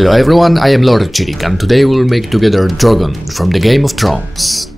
Hello everyone, I am Lord Chirik and today we'll make together Drogon from the Game of Thrones.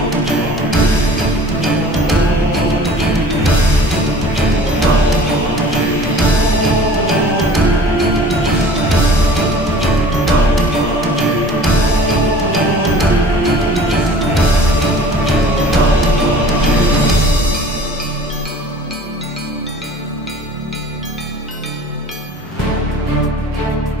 Música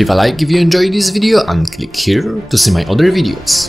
Leave a like if you enjoyed this video and click here to see my other videos.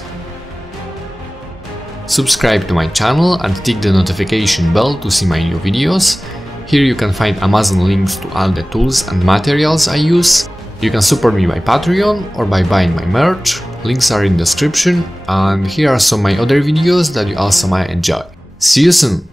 Subscribe to my channel and tick the notification bell to see my new videos. Here you can find Amazon links to all the tools and materials I use. You can support me by Patreon or by buying my merch, links are in description and here are some my other videos that you also might enjoy. See you soon!